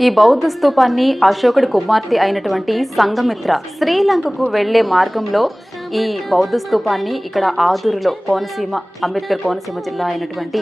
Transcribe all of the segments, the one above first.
ఈ బౌద్ధ స్తూపాన్ని అశోకుడి కుమార్తె అయినటువంటి సంఘమిత్ర శ్రీలంకకు వెళ్ళే మార్గంలో ఈ బౌద్ధ స్తూపాన్ని ఇక్కడ ఆదూరులో కోనసీమ అంబేద్కర్ కోనసీమ జిల్లా అయినటువంటి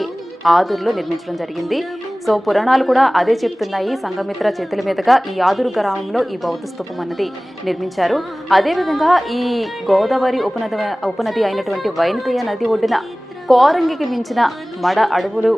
ఆదూరులో నిర్మించడం జరిగింది. సో పురాణాలు కూడా అదే చెప్తున్నాయి. సంఘమిత్ర చేతుల మీదుగా ఈ ఆదురు గ్రామంలో ఈ బౌద్ధ స్తూపం అన్నది నిర్మించారు. అదేవిధంగా ఈ గోదావరి ఉపనది ఉపనది అయినటువంటి వైనతయ నది ఒడ్డున కోరంగికి మించిన మడ అడవులు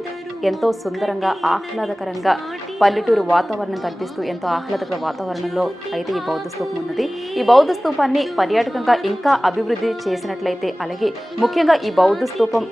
ఎంతో సుందరంగా ఆహ్లాదకరంగా పల్లెటూరు వాతావరణం కల్పిస్తూ ఎంతో ఆహ్లాదకర వాతావరణంలో అయితే ఈ బౌద్ధ స్థూపం ఉన్నది. ఈ బౌద్ధ స్థూపాన్ని పర్యాటకంగా ఇంకా అభివృద్ధి చేసినట్లయితే అలాగే ముఖ్యంగా ఈ బౌద్ధ స్థూపం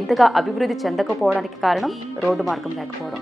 ఇంతగా అభివృద్ధి చెందకపోవడానికి కారణం రోడ్డు మార్గం లేకపోవడం.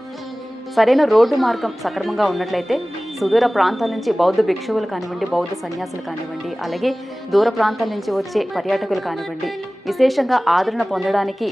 సరైన రోడ్డు మార్గం సక్రమంగా ఉన్నట్లయితే సుదూర ప్రాంతాల నుంచి బౌద్ధ భిక్షువులు కానివ్వండి బౌద్ధ సన్యాసులు కానివ్వండి అలాగే దూర ప్రాంతాల నుంచి వచ్చే పర్యాటకులు కానివ్వండి విశేషంగా ఆదరణ పొందడానికి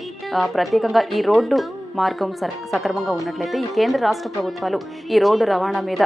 ప్రత్యేకంగా ఈ రోడ్డు మార్గం సర్ సక్రమంగా ఉన్నట్లయితే ఈ కేంద్ర రాష్ట్ర ప్రభుత్వాలు ఈ రోడ్డు రవాణా మీద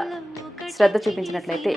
శ్రద్ధ చూపించినట్లయితే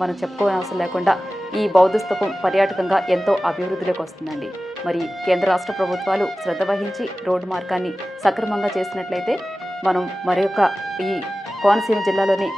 మనం మనం అవసరం లేకుండా ఈ బౌద్ధస్తూపం పర్యాటకంగా ఎంతో అభివృద్ధిలోకి వస్తుందండి. మరి కేంద్ర రాష్ట్ర ప్రభుత్వాలు శ్రద్ధ వహించి రోడ్డు మార్గాన్ని సక్రమంగా చేసినట్లయితే మనం మరి ఈ కోనసీమ జిల్లాలోని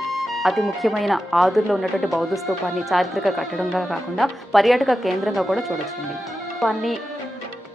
అతి ముఖ్యమైన ఆదుర్లో ఉన్నటువంటి బౌద్ధ స్థూపాన్ని చారిత్రక కట్టడంగా కాకుండా పర్యాటక కేంద్రంగా కూడా చూడొచ్చండి. స్తూపాన్ని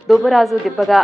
దుబ్బరాజు దిబ్బగా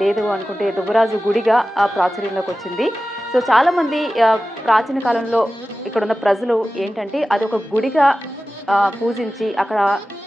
లేదు అనుకుంటే దుబ్బరాజు గుడిగా ఆ ప్రాచుర్యంలోకి వచ్చింది. సో చాలామంది ప్రాచీన కాలంలో ఇక్కడ ఉన్న ప్రజలు ఏంటంటే అది ఒక గుడిగా పూజించి అక్కడ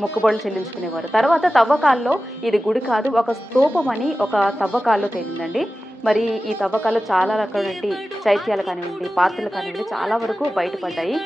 మొక్కుబడులు చెల్లించుకునేవారు. తర్వాత తవ్వకాల్లో ఇది గుడి కాదు ఒక స్తూపం అని ఒక తవ్వకాల్లో తేలిందండి. మరి ఈ తవ్వకాలు చాలా రకాలైన చైత్యాలు కానివ్వండి పాత్రలు కానివ్వండి చాలా వరకు బయటపడ్డాయి.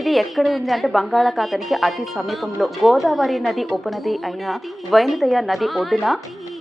ఇది ఎక్కడ ఉంది అంటే బంగాళాఖాతానికి అతి సమీపంలో గోదావరి నది ఉపనది అయిన వైనతయ్య నది ఒడ్డున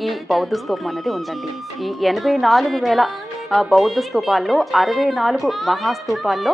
ఈ బౌద్ధ స్తూపం అనేది ఉందండి. ఈ ఎనభై నాలుగు వేల బౌద్ధ స్తూపాల్లో అరవై నాలుగు మహాస్తూపాల్లో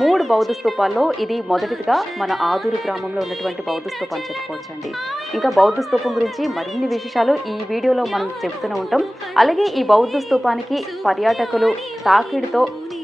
మూడు బౌద్ధ స్థూపాల్లో ఇది మొదటిదిగా మన ఆదూరు గ్రామంలో ఉన్నటువంటి బౌద్ధ స్తూపం చెప్పుకోవచ్చండి. ఇంకా బౌద్ధ స్థూపం గురించి మరిన్ని విశేషాలు ఈ వీడియోలో మనం చెబుతూనే ఉంటాం. అలాగే ఈ బౌద్ధ స్థూపానికి పర్యాటకులు తాకిడితో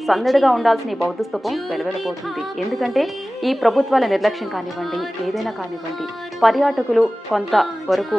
సందడిగా ఉండాల్సిన ఈ బౌద్ధ స్థూపం వెలవెలబోతుంది ఎందుకంటే ఈ ప్రభుత్వాల నిర్లక్ష్యం కానివ్వండి ఏదైనా కానివ్వండి పర్యాటకులు కొంత వరకు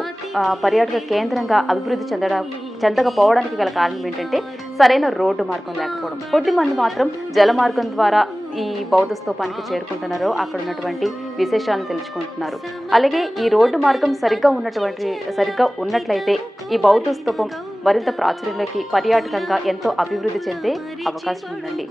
పర్యాటక కేంద్రంగా అభివృద్ధి చెందడం చెందకపోవడానికి గల కారణం ఏంటంటే సరైన రోడ్డు మార్గం లేకపోవడం. కొద్ది మంది మాత్రం జల మార్గం ద్వారా ఈ బౌద్ధ స్తూపానికి చేరుకుంటున్నారో అక్కడ ఉన్నటువంటి విశేషాలను తెలుసుకుంటున్నారు. అలాగే ఈ రోడ్డు మార్గం సరిగ్గా ఉన్నటువంటి సరిగ్గా ఉన్నట్లయితే ఈ బౌద్ధ స్తూపం మరింత ప్రాచుర్యంలోకి పర్యాటకంగా ఎంతో అభివృద్ధి చెందే అవకాశం ఉందండి.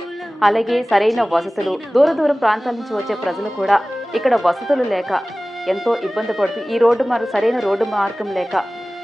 అలాగే సరైన వసతులు దూర దూర ప్రాంతాల నుంచి వచ్చే ప్రజలు కూడా ఇక్కడ వసతులు లేక ఎంతో ఇబ్బంది పడుతూ ఈ రోడ్డు మార్గం సరైన రోడ్డు మార్గం లేక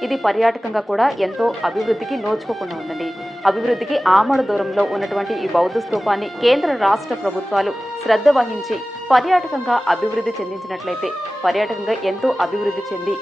ఇది పర్యాటకంగా కూడా ఎంతో అభివృద్ధికి నోచుకోకుండా ఉందండి. అభివృద్ధికి ఆమడ దూరంలో ఉన్నటువంటి ఈ బౌద్ధ స్థూపాన్ని కేంద్ర రాష్ట్ర ప్రభుత్వాలు శ్రద్ధ వహించి పర్యాటకంగా అభివృద్ధి చెందించినట్లయితే పర్యాటకంగా ఎంతో అభివృద్ధి చెంది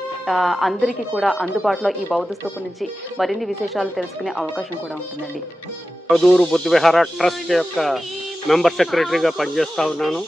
అందరికీ కూడా అందుబాటులో ఈ బౌద్ధ స్థూపం నుంచి మరిన్ని విశేషాలు తెలుసుకునే అవకాశం కూడా ఉంటుందండి. ఆదూరు బుద్ధ విహార ట్రస్ట్ యొక్క మెంబర్ సెక్రటరీగా పనిచేస్తూ ఉన్నాను.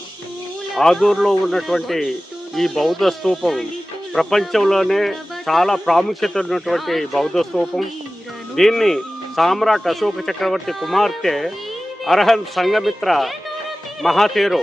ఆదూరులో ఉన్నటువంటి ఈ బౌద్ధ స్థూపం ప్రపంచంలోనే చాలా ప్రాముఖ్యత ఉన్నటువంటి బౌద్ధ స్తూపం దీన్ని సామ్రాట్ అశోక చక్రవర్తి కుమార్తె అర్హన్ సంగమిత్ర మహాతేరు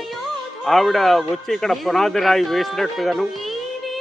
ఆవిడ వచ్చి ఇక్కడ పునాది రాయి వేసినట్టుగాను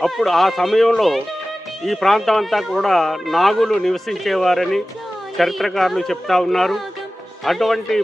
అప్పుడు ఆ సమయంలో ఈ ప్రాంతం అంతా కూడా నాగులు నివసించేవారని చరిత్రకారులు చెప్తా ఉన్నారు. అటువంటి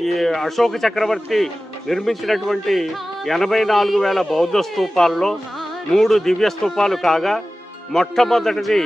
ఈ అశోక చక్రవర్తి నిర్మించినటువంటి ఎనభై నాలుగు వేల బౌద్ధ స్తూపాల్లో మూడు దివ్య స్తూపాలు కాగా మొట్టమొదటిది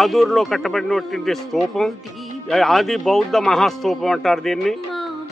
ఆదూరులో కట్టబడినటువంటి స్తూపం ఆది బౌద్ధ మహాస్తూపం అంటారు దీన్ని.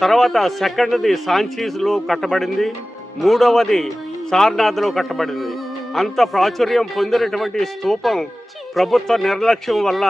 తర్వాత సెకండ్ది సాంచీస్లో కట్టబడింది మూడవది సార్నాథ్లో కట్టబడింది. అంత ప్రాచుర్యం పొందినటువంటి స్తూపం ప్రభుత్వ నిర్లక్ష్యం వల్ల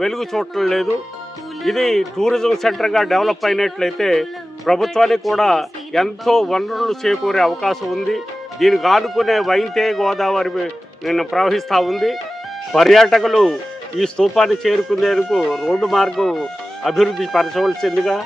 వెలుగు చూడటం లేదు. ఇది టూరిజం సెంటర్గా డెవలప్ అయినట్లయితే ప్రభుత్వానికి కూడా ఎంతో వనరులు చేకూరే అవకాశం ఉంది. దీనికి ఆనుకునే వైంతే గోదావరి నిన్న ప్రవహిస్తూ ఉంది. పర్యాటకులు ఈ స్థూపాన్ని చేరుకునేందుకు రోడ్డు మార్గం అభివృద్ధి పరచవలసిందిగా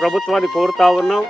ప్రభుత్వాన్ని కోరుతా ఉన్నాం.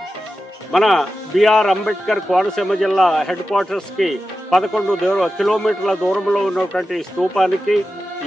మన బిఆర్ అంబేద్కర్ కోనసీమ జిల్లా హెడ్ క్వార్టర్స్కి పదకొండు దూర కిలోమీటర్ల దూరంలో ఉన్నటువంటి స్థూపానికి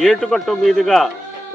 ఏటుకట్టు మీదుగా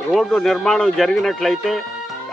రోడ్డు నిర్మాణం జరిగినట్లయితే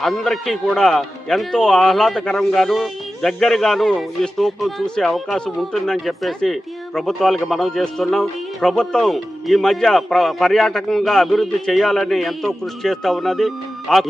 అందరికీ కూడా ఎంతో ఆహ్లాదకరంగాను దగ్గరగాను ఈ స్తూపం చూసే అవకాశం ఉంటుందని చెప్పేసి ప్రభుత్వాలకు మనం చేస్తున్నాం. ప్రభుత్వం ఈ మధ్య పర్యాటకంగా అభివృద్ధి చేయాలని ఎంతో కృషి చేస్తూ ఉన్నది.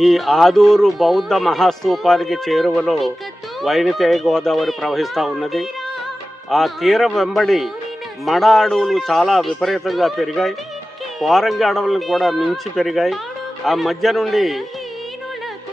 ఈ ఆదూరు బౌద్ధ మహాస్తూపానికి చేరువలో వైనతే గోదావరి ప్రవహిస్తూ ఉన్నది. ఆ తీరం వెంబడి మడ అడవులు చాలా విపరీతంగా పెరిగాయి. కోరంగి అడవులను కూడా మించి పెరిగాయి. ఆ మధ్య నుండి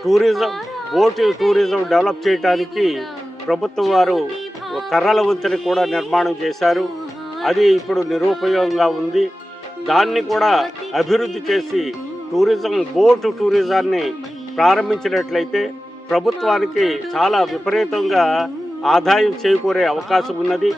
టూరిజం బోటు టూరిజం డెవలప్ చేయడానికి ప్రభుత్వం వారు కర్రల వంతెన కూడా నిర్మాణం చేశారు. అది ఇప్పుడు నిరుపయోగంగా ఉంది. దాన్ని కూడా అభివృద్ధి చేసి టూరిజం బోటు టూరిజాన్ని ప్రారంభించినట్లయితే ప్రభుత్వానికి చాలా విపరీతంగా ఆదాయం చేకూరే అవకాశం ఉన్నది.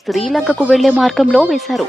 శ్రీలంకకు వెళ్ళే మార్గంలో వేశారు.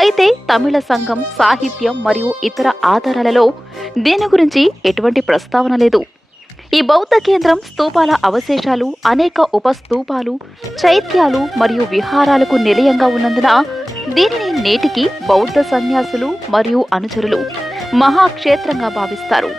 అయితే తమిళ సంఘం సాహిత్యం మరియు ఇతర ఆధారాలలో దీని గురించి ఎటువంటి ప్రస్తావన లేదు. ఈ బౌద్ధ కేంద్రం స్తూపాల అవశేషాలు అనేక ఉపస్తూపాలు చైత్యాలు మరియు విహారాలకు నిలయంగా ఉన్నందున దీనిని నేటికి బౌద్ధ సన్యాసులు మరియు అనుచరులు మహాక్షేత్రంగా భావిస్తారు.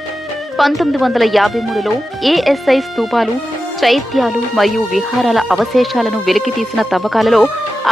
పంతొమ్మిది వందల యాభై మూడులో ఏఎస్ఐ స్తూపాలు చైత్యాలు మరియు విహారాల అవశేషాలను వెలికితీసిన తవ్వకాలలో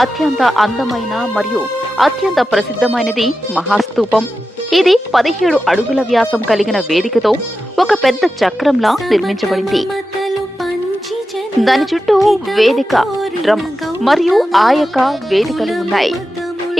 అత్యంత అందమైన మరియు అత్యంత ప్రసిద్ధమైనది మహాస్తూపం. ఇది పదిహేడు అడుగుల వ్యాసం కలిగిన వేదికతో ఒక పెద్ద చక్రంలా నిర్మించబడింది. దాని చుట్టూ వేదిక డ్రమ్ మరియు ఆయక వేదికలు ఉన్నాయి.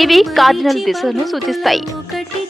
ఇవి కార్డినల్ దిశలను సూచిస్తాయి.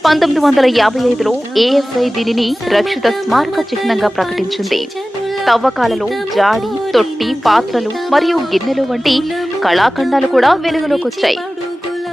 పంతొమ్మిది వందల యాభై ఐదులో ఏఎస్ఐ దీనిని రక్షిత స్మారక చిహ్నంగా ప్రకటించింది. తవ్వకాలలో జాడి తొట్టి పాత్రలు మరియు గిన్నెలు వంటి కళాఖండాలు కూడా వెలుగులోకి వచ్చాయి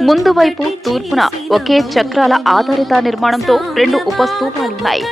ముందు వైపు తూర్పున ఒకే చక్రాల ఆధారిత నిర్మాణంతో రెండు ఉపస్తూపాలున్నాయి.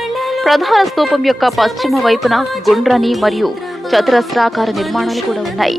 ప్రధాన స్తూపం యొక్క పశ్చిమ వైపున గుండ్రని మరియు చతురస్రాకార నిర్మాణాలు కూడా ఉన్నాయి.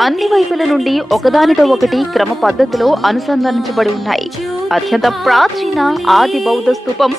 అన్ని వైపుల నుండి ఒకదానితో ఒకటి క్రమ పద్ధతిలో అనుసంధానించబడి ఉన్నాయి. అత్యంత ప్రాచీన ఆది బౌద్ధ స్తూపం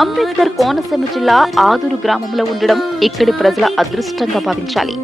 అంబేద్కర్ కోనసీమ జిల్లా ఆదూరు గ్రామంలో ఉండడం ఇక్కడి ప్రజల అదృష్టంగా భావించాలి.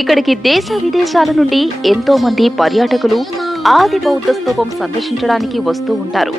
ఇక్కడికి దేశ విదేశాల నుండి ఎంతో మంది పర్యాటకులు ఆది బౌద్ధ స్థూపం సందర్శించడానికి వస్తూ ఉంటారు.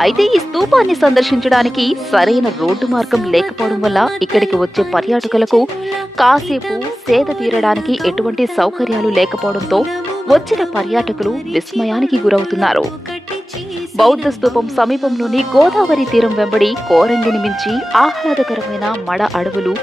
అయితే ఈ స్థూపాన్ని సందర్శించడానికి సరైన రోడ్డు మార్గం లేకపోవడం వల్ల ఇక్కడికి వచ్చే పర్యాటకులకు కాసేపు సేద తీరడానికి ఎటువంటి సౌకర్యాలు లేకపోవడంతో వచ్చిన పర్యాటకులు విస్మయానికి గురవుతున్నారు. బౌద్ధ స్థూపం సమీపంలోని గోదావరి తీరం వెంబడి కోరంగిని మించి ఆహ్లాదకరమైన మడ అడవులు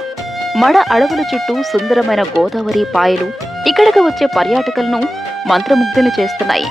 మడ అడవుల చుట్టూ సుందరమైన గోదావరి పాయలు ఇక్కడికి వచ్చే పర్యాటకులను మంత్రముగ్ధులు చేస్తున్నాయి.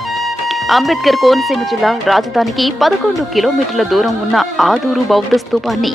అంబేద్కర్ కోనసీమ జిల్లా రాజధానికి పదకొండు కిలోమీటర్ల దూరం ఉన్న ఆదూరు బౌద్ధ స్తూపాన్ని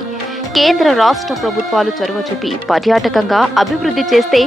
కేంద్ర రాష్ట్ర ప్రభుత్వాలు చొరవ చూపి పర్యాటకంగా అభివృద్ధి చేస్తే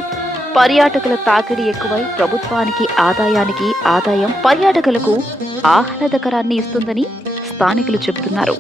పర్యాటకుల తాకిడి ఎక్కువై ప్రభుత్వానికి ఆదాయానికి ఆదాయం పర్యాటకులకు ఆహ్లాదకరాన్ని ఇస్తుందని స్థానికులు చెబుతున్నారు.